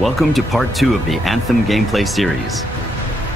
Welcome to part two of the Anthem gameplay series.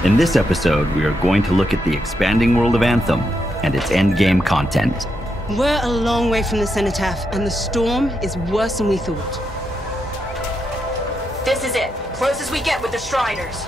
In this episode, we are going to look at the expanding world of Anthem and its endgame content. We're a long way from the cenotaph, and the storm is worse than we thought. This is it. Close as we get with the Striders.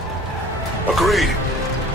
Agreed.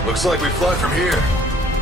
Looks like we fly from here.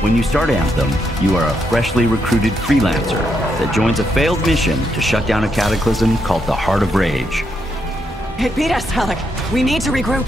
When you start Anthem, you are a freshly recruited freelancer that joins a failed mission to shut down a cataclysm called the Heart of Rage. It beat us, Haluk. We need to regroup.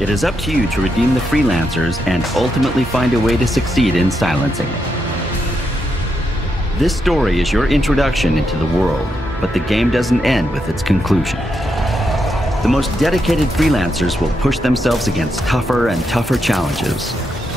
It is up to you to redeem the freelancers and ultimately find a way to succeed in silencing it. This story is your introduction into the world, but the game doesn't end with its conclusion. The most dedicated freelancers will push themselves against tougher and tougher challenges,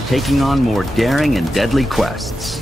taking on more daring and deadly quests.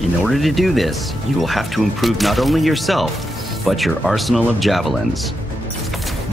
In order to do this, you will have to improve not only yourself, but your arsenal of javelins.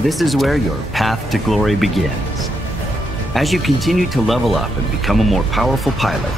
This is where your path to glory begins. As you continue to level up and become a more powerful pilot,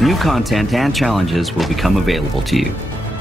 new content and challenges will become available to you.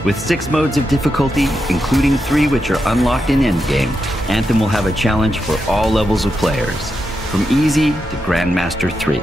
With six modes of difficulty, including three which are unlocked in Endgame, Anthem will have a challenge for all levels of players, from easy to Grandmaster 3.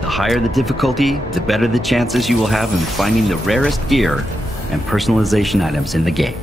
The higher the difficulty, the better the chances you will have in finding the rarest gear and personalization items in the game.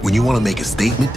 When you want to make a statement,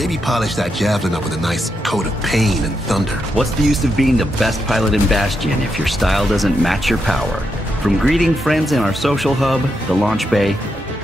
maybe polish that javelin up with a nice coat of pain and thunder. What's the use of being the best pilot in Bastion if your style doesn't match your power? From greeting friends in our social hub, the launch bay,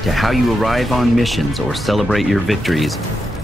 to how you arrive on missions or celebrate your victories,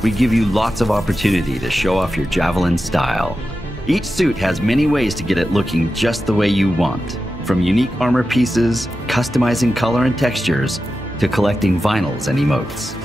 we give you lots of opportunity to show off your javelin style. Each suit has many ways to get it looking just the way you want, from unique armor pieces, customizing color and textures, to collecting vinyls and emotes.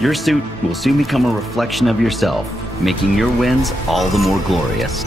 Your suit will soon become a reflection of yourself, making your wins all the more glorious.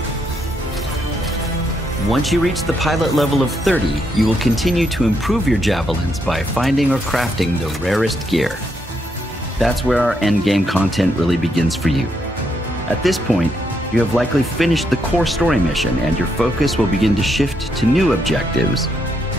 Once you reach the pilot level of 30, you will continue to improve your javelins by finding or crafting the rarest gear. That's where our endgame content really begins for you. At this point, you have likely finished the core story mission and your focus will begin to shift to new objectives.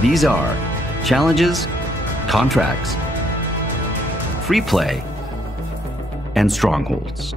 These are challenges, contracts, free play, and strongholds.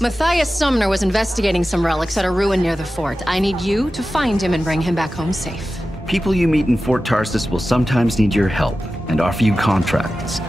Matthias Sumner was investigating some relics at a ruin near the fort. I need you to find him and bring him back home safe. People you meet in Fort Tarsis will sometimes need your help and offer you contracts.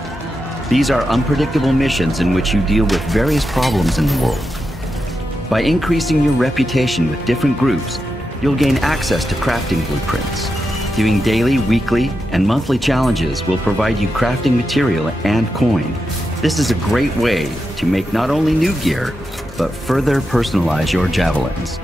These are unpredictable missions in which you deal with various problems in the world. By increasing your reputation with different groups, you'll gain access to crafting blueprints. Doing daily, weekly, and monthly challenges will provide you crafting material and coin. This is a great way to make not only new gear, but further personalize your javelins.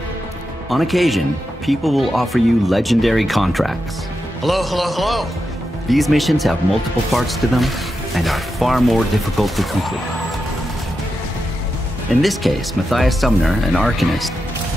On occasion, people will offer you legendary contracts. Hello, hello, hello. These missions have multiple parts to them and are far more difficult to complete. In this case, Matthias Sumner, an Arcanist,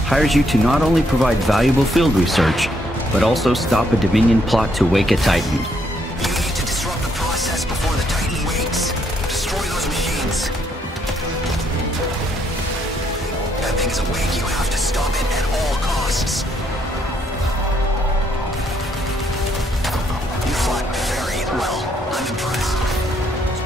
hires you to not only provide valuable field research, but also stop a Dominion plot to wake a Titan.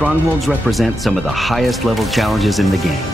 Strongholds represent some of the highest level challenges in the game,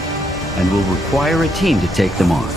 and will require a team to take them on.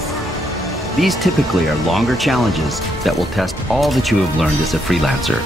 These typically are longer challenges that will test all that you have learned as a freelancer.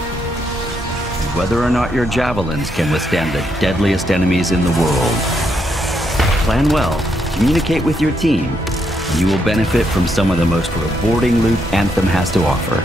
Whether or not your javelins can withstand the deadliest enemies in the world. Plan well, communicate with your team, and you will benefit from some of the most rewarding loot Anthem has to offer.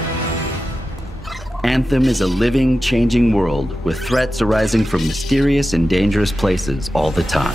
Anthem is a living, changing world with threats arising from mysterious and dangerous places all the time.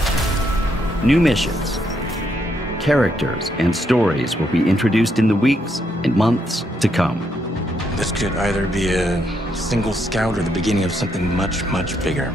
New missions, characters, and stories will be introduced in the weeks and months to come. This could either be a single scout or the beginning of something much, much bigger.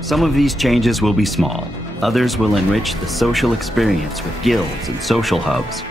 Some of these changes will be small, others will enrich the social experience with guilds and social hubs,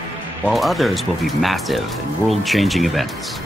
while others will be massive and world changing events.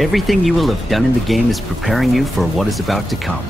Everything you will have done in the game is preparing you for what is about to come.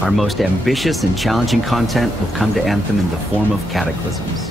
Our most ambitious and challenging content will come to Anthem in the form of cataclysms.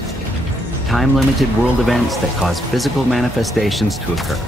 Time limited world events that cause physical manifestations to occur.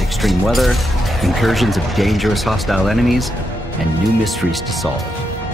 Extreme weather, incursions of dangerous hostile enemies, and new mysteries to solve.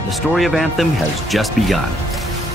The story of Anthem has just begun.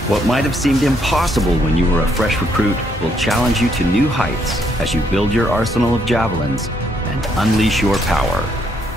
What might have seemed impossible when you were a fresh recruit will challenge you to new heights as you build your arsenal of javelins and unleash your power.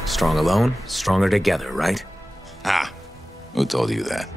Strong alone, stronger together, right? Ah, who told you that?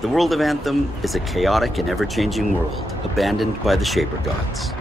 The world of Anthem is a chaotic and ever-changing world, abandoned by the Shaper Gods.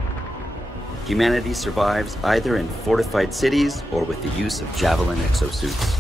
Humanity survives either in fortified cities or with the use of Javelin exosuits.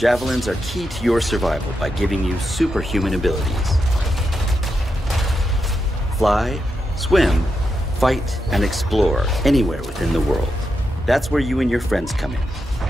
Javelins are key to your survival by giving you superhuman abilities. Fly, swim, fight, and explore anywhere within the world. That's where you and your friends come in.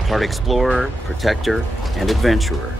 Part explorer, protector, and adventurer.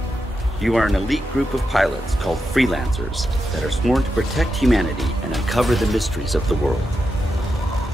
You are an elite group of pilots called freelancers that are sworn to protect humanity and uncover the mysteries of the world.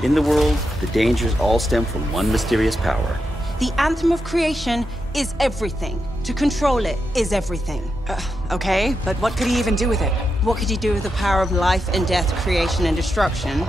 In the world, the dangers all stem from one mysterious power. The anthem of creation is everything. To control it is everything. Uh, okay, but what could he even do with it? What could he do with the power of life and death, creation and destruction?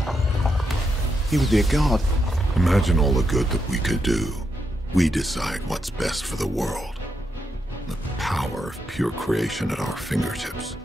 He would be a god. Imagine all the good that we could do. We decide what's best for the world. The power of pure creation at our fingertips.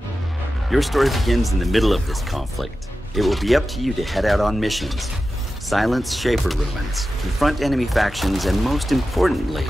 Your story begins in the middle of this conflict. It will be up to you to head out on missions, silence Shaper ruins, confront enemy factions, and most importantly,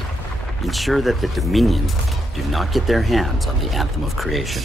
ensure that the Dominion do not get their hands on the Anthem of Creation.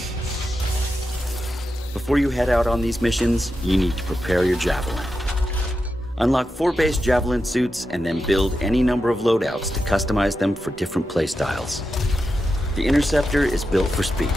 Before you head out on these missions, you need to prepare your Javelin. Unlock four base Javelin suits and then build any number of loadouts to customize them for different playstyles. The Interceptor is built for speed,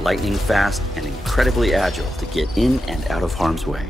lightning fast and incredibly agile to get in and out of harm's way.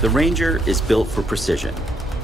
The Ranger is built for precision,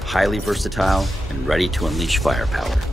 highly versatile, and ready to unleash firepower.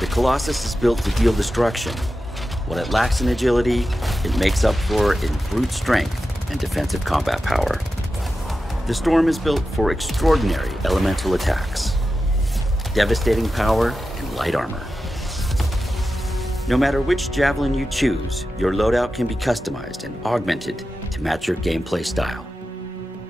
The Colossus is built to deal destruction. What it lacks in agility, it makes up for in brute strength and defensive combat power. The Storm is built for extraordinary elemental attacks, devastating power, and light armor. No matter which Javelin you choose, your loadout can be customized and augmented to match your gameplay style.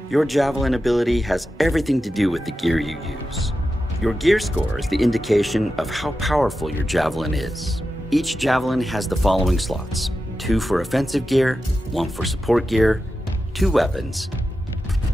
Your Javelin ability has everything to do with the gear you use. Your gear score is the indication of how powerful your Javelin is. Each Javelin has the following slots. Two for offensive gear, one for support gear, two weapons,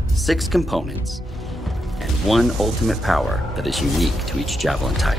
six components, and one ultimate power that is unique to each Javelin type.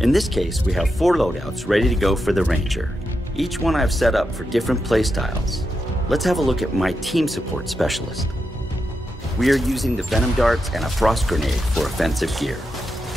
In this case, we have four loadouts ready to go for the Ranger. Each one I've set up for different playstyles. Let's have a look at my team support specialist. We are using the Venom Darts and a Frost Grenade for offensive gear.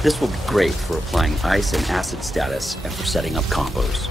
This will be great for applying ice and acid status and for setting up combos.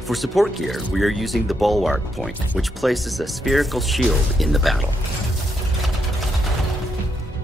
For support gear, we are using the Bulwark Point, which places a spherical shield in the battle.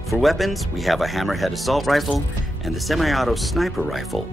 For weapons, we have a Hammerhead Assault Rifle and the semi-auto sniper rifle.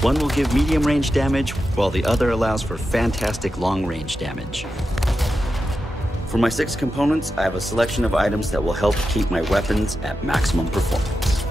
One will give medium range damage, while the other allows for fantastic long range damage. For my six components, I have a selection of items that will help keep my weapons at maximum performance.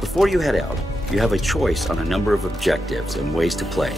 Before you head out, you have a choice on a number of objectives and ways to play.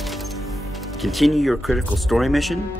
Continue your critical story mission,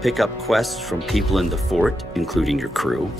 pick up quests from people in the fort, including your crew,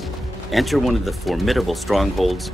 enter one of the formidable strongholds,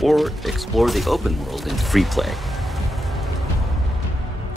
or explore the open world in free play.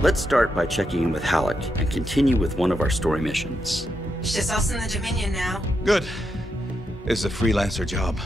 Let's start by checking in with Haluk and continue with one of our story missions. It's just us in the Dominion now. Good. This is a freelancer job.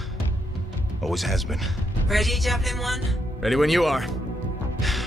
Always has been. Ready, Javelin One? Ready when you are.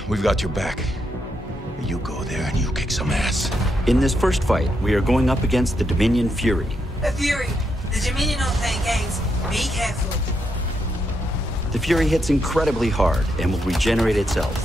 We've got your back. You go there and you kick some ass. In this first fight, we are going up against the Dominion Fury. A Fury. The Dominion aren't playing games. Be careful. The Fury hits incredibly hard and will regenerate itself.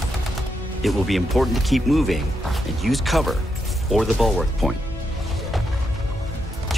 It will be important to keep moving and use cover or the bulwark point.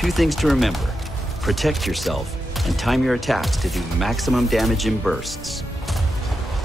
Two things to remember. Protect yourself and time your attacks to do maximum damage in bursts.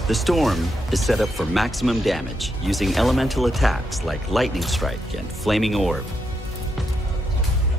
The Storm is set up for maximum damage using elemental attacks like Lightning Strike and Flaming Orb.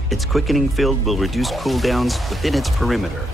Its quickening field will reduce cooldowns within its perimeter,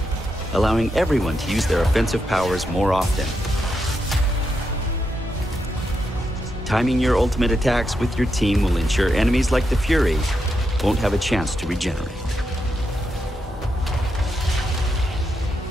allowing everyone to use their offensive powers more often. Timing your ultimate attacks with your team will ensure enemies like the Fury won't have a chance to regenerate.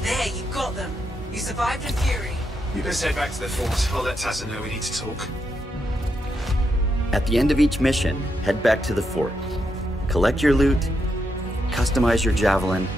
There, you got them. You survived a Fury. You best head back to the fort. I'll let Tassyn know we need to talk. At the end of each mission, head back to the fort. Collect your loot, customize your javelin,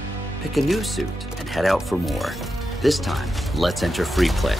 pick a new suit, and head out for more. This time, let's enter free play.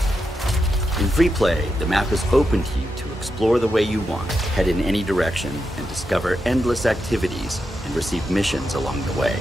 In free play, the map is open to you to explore the way you want, head in any direction, and discover endless activities and receive missions along the way.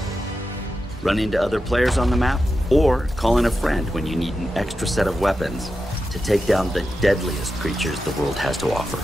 Run into other players on the map, or call in a friend when you need an extra set of weapons to take down the deadliest creatures the world has to offer.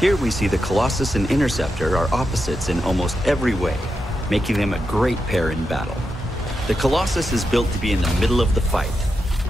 Here we see the Colossus and Interceptor are opposites in almost every way, making them a great pair in battle. The Colossus is built to be in the middle of the fight,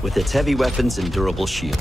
with its heavy weapons and durable shield.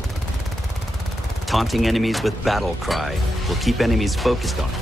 Taunting enemies with Battle Cry will keep enemies focused on it.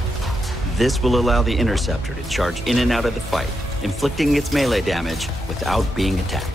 This will allow the Interceptor to charge in and out of the fight, inflicting its melee damage without being attacked.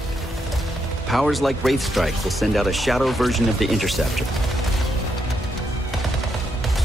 Powers like Wraith Strike will send out a shadow version of the Interceptor.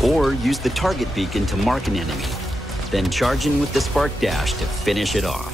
Or use the target beacon to mark an enemy, then charge in with the Spark Dash to finish it off.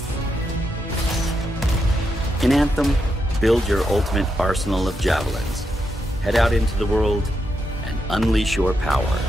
In Anthem, build your ultimate arsenal of javelins. Head out into the world and unleash your power.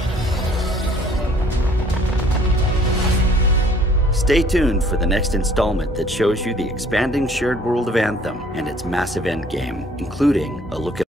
Stay tuned for the next installment that shows you the expanding shared world of Anthem and its massive endgame, including a look at